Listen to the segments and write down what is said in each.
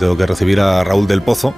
Tengo que recibir a Raúl del Pozo,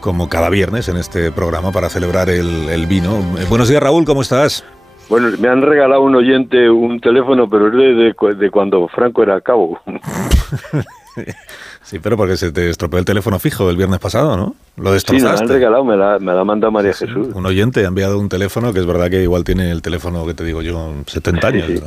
como cada viernes en este programa, para celebrar el, vino. Eh, buenos días, Raúl, ¿cómo estás? Bueno, me han regalado un oyente un teléfono, pero es de, cuando Franco era cabo. sí, pero porque se te estropeó el teléfono fijo el viernes pasado, ¿no? Lo destrozaste. Sí, me lo han regalado, me la, me la manda María Jesús. Un oyente ha enviado un teléfono que es verdad que igual tiene el teléfono que te digo yo, 70 años.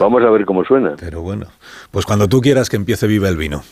Vamos a ver cómo suena. Pero bueno, pues cuando tú quieras que empiece Viva el Vino.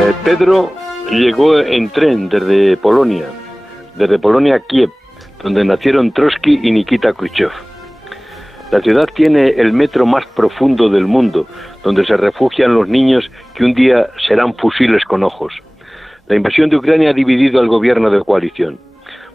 Eh, Pedro llegó en tren desde Polonia, desde Polonia a Kiev, donde nacieron Trotsky y Nikita Khrushchev. La ciudad tiene el metro más profundo del mundo, donde se refugian los niños que un día serán fusiles con ojos. La invasión de Ucrania ha dividido al gobierno de coalición.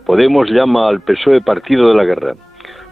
Podemos llama al PSOE partido de la guerra.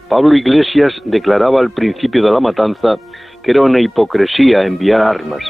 Pablo Iglesias declaraba al principio de la matanza que era una hipocresía enviar armas.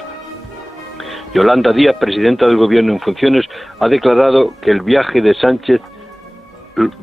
Yolanda Díaz, presidenta del Gobierno en funciones, ha declarado que el viaje de Sánchez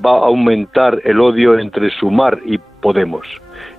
va a aumentar el odio entre Sumar y Podemos.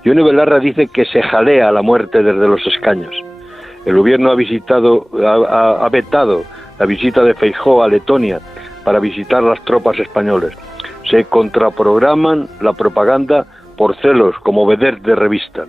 Yone Belarra dice que se jalea la muerte desde los escaños. El gobierno ha vetado la visita de Feijó a Letonia para visitar las tropas españolas. Se contraprograman la propaganda por celos como veder de revista.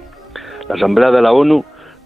La Asamblea de la ONU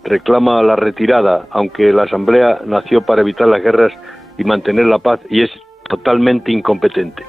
reclama la retirada, aunque la Asamblea nació para evitar las guerras y mantener la paz y es totalmente incompetente.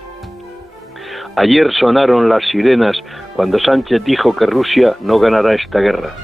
Ayer sonaron las sirenas cuando Sánchez dijo que Rusia no ganará esta guerra.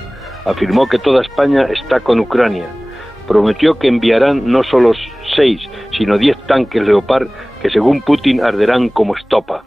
Afirmó que toda España está con Ucrania. Prometió que enviarán no solo seis, sino diez tanques Leopard que según Putin arderán como estopa.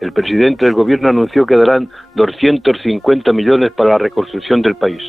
El presidente del gobierno anunció que darán 250 millones para la reconstrucción del país.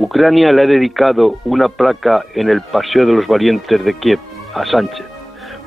Ucrania le ha dedicado una placa en el Paseo de los Valientes de Kiev a Sánchez.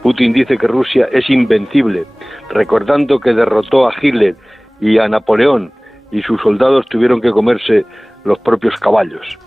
Putin dice que Rusia es invencible, recordando que derrotó a Hitler y a Napoleón y sus soldados tuvieron que comerse los propios caballos.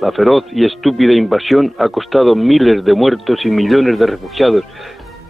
La feroz y estúpida invasión ha costado miles de muertos y millones de refugiados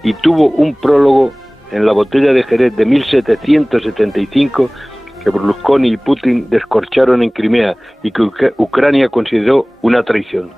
y tuvo un prólogo en la botella de Jerez de 1775 que Berlusconi y Putin descorcharon en Crimea y que Ucrania consideró una traición.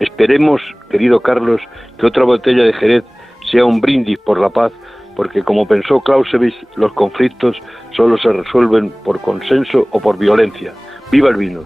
Esperemos, querido Carlos, que otra botella de Jerez sea un brindis por la paz, porque como pensó Clausewitz, los conflictos solo se resuelven por consenso o por violencia. ¡Viva el vino!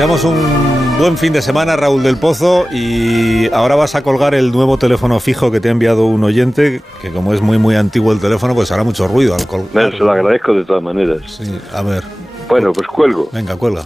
Deseamos un buen fin de semana, Raúl del Pozo, y ahora vas a colgar el nuevo teléfono fijo que te ha enviado un oyente, que como es muy muy antiguo el teléfono, pues hará mucho ruido al colgar. Se lo agradezco de todas maneras. Sí, a ver. Bueno, pues cuelgo. Venga, cuelga.